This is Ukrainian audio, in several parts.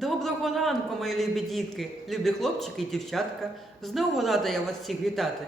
Доброго ранку, мої любі дітки, любі хлопчики і дівчатка. Знову рада я вас всіх вітати.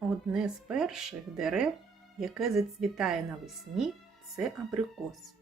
Одне з перших дерев, яке зацвітає навесні, це абрикос.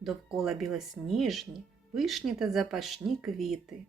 Довкола білосніжні, пишні та запашні квіти.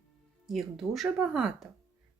Їх дуже багато.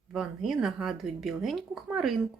Вони нагадують біленьку хмаринку,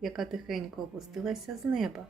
яка тихенько опустилася з неба.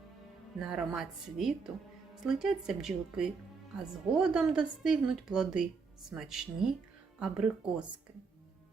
На аромат світу злетяться бджілки, а згодом достигнуть плоди смачні абрикоски.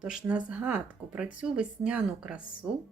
Тож на згадку про цю весняну красу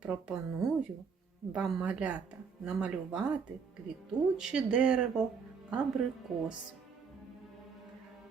пропоную вам малята намалювати квітуче дерево абрикосу.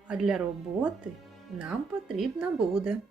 А для роботи нам потрібно буде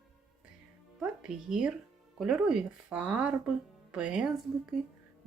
папір, кольорові фарби, пензлики,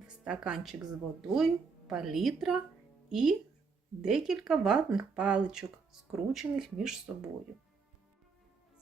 стаканчик з водою, палітра і декілька ватних паличок, скручених між собою.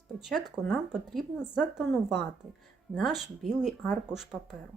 Спочатку нам потрібно затонувати наш білий аркуш паперу.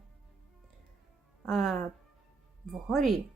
А вгорі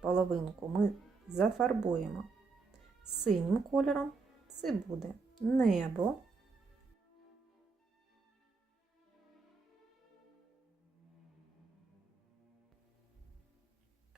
половинку ми зафарбуємо синім кольором. Це буде небо.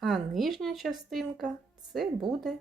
А нижня частинка це буде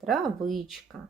травичка.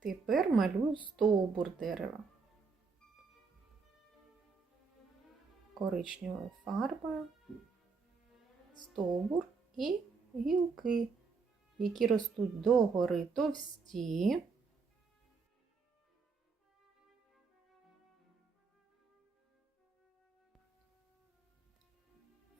Тепер малюю стовбур дерева. Коричневою фарбою, стовбур і гілки, які ростуть догори товсті.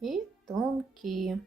І тонкі.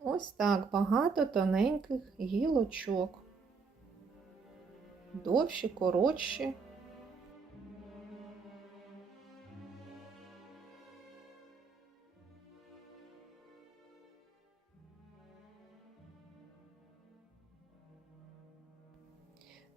Ось так багато тоненьких гілочок. Довші, коротші.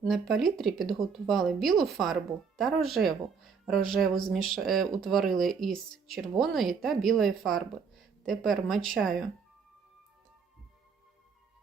На палітрі підготували білу фарбу та рожеву. Рожеву зміш... е, утворили із червоної та білої фарби. Тепер мачаю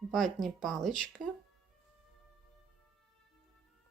ватні палички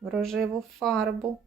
в рожеву фарбу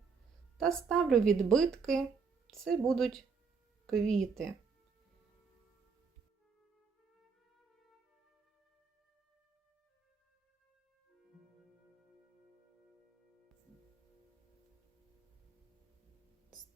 та ставлю відбитки. Це будуть квіти.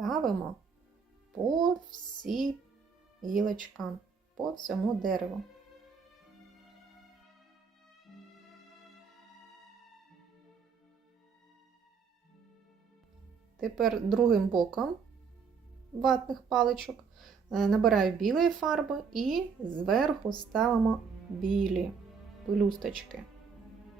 Ставимо по всі гілочкам, по всьому дереву. Тепер другим боком ватних паличок е, набираю білої фарби і зверху ставимо білі пелюсточки.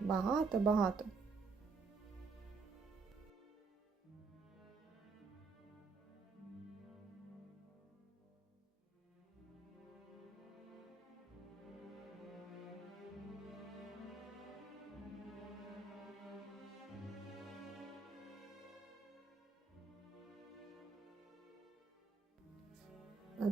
Багато-багато.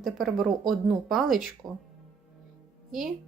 Тепер беру одну паличку і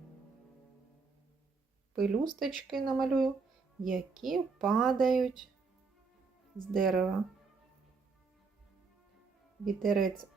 пелюсточки намалюю, які падають з дерева. Вітерець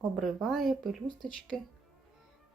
обриває пелюсточки,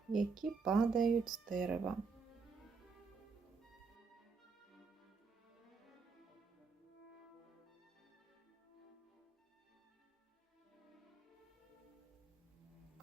які падають з дерева.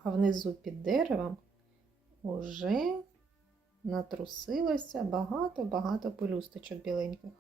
А внизу під деревом уже натрусилося багато-багато пелюсточок біленьких.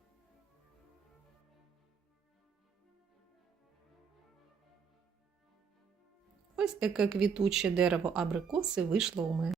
Ось таке квітуче дерево абрикоси вийшло у мене.